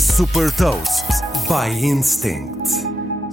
Super Toast by Instinct.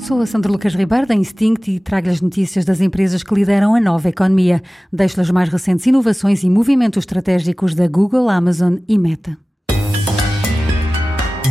Sou a Sandra Lucas Ribeiro da Instinct e trago as notícias das empresas que lideram a nova economia. Deixo as mais recentes inovações e movimentos estratégicos da Google, Amazon e Meta.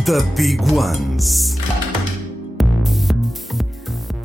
The Big Ones.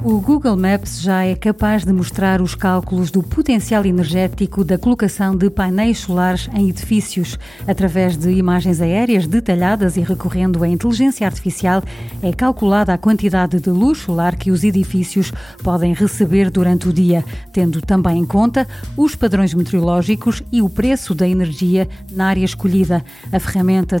O Google Maps já é capaz de mostrar os cálculos do potencial energético da colocação de painéis solares em edifícios. Através de imagens aéreas detalhadas e recorrendo à inteligência artificial, é calculada a quantidade de luz solar que os edifícios podem receber durante o dia, tendo também em conta os padrões meteorológicos e o preço da energia na área escolhida. A ferramenta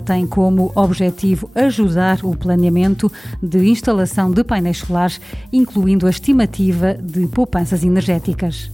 tem como objetivo ajudar o planeamento de instalação de painéis solares, incluindo incluindo a estimativa de poupanças energéticas.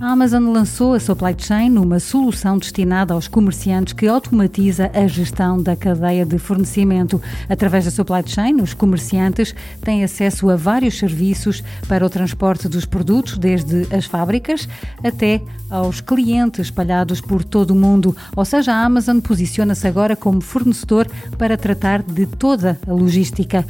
A Amazon lançou a Supply Chain, uma solução destinada aos comerciantes que automatiza a gestão da cadeia de fornecimento. Através da Supply Chain, os comerciantes têm acesso a vários serviços para o transporte dos produtos, desde as fábricas até aos clientes espalhados por todo o mundo. Ou seja, a Amazon posiciona-se agora como fornecedor para tratar de toda a logística.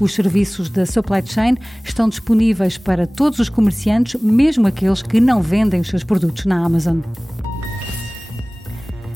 Os serviços da Supply Chain estão disponíveis para todos os comerciantes, mesmo aqueles que não vendem os seus produtos na Amazon.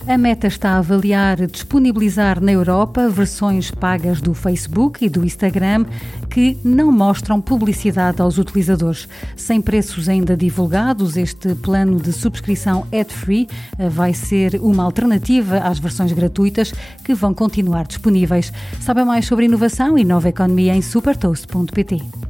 A Meta está a avaliar disponibilizar na Europa versões pagas do Facebook e do Instagram que não mostram publicidade aos utilizadores. Sem preços ainda divulgados, este plano de subscrição ad-free eh, vai ser uma alternativa às versões gratuitas que vão continuar disponíveis. Saiba mais sobre inovação e nova economia em supertoast.pt.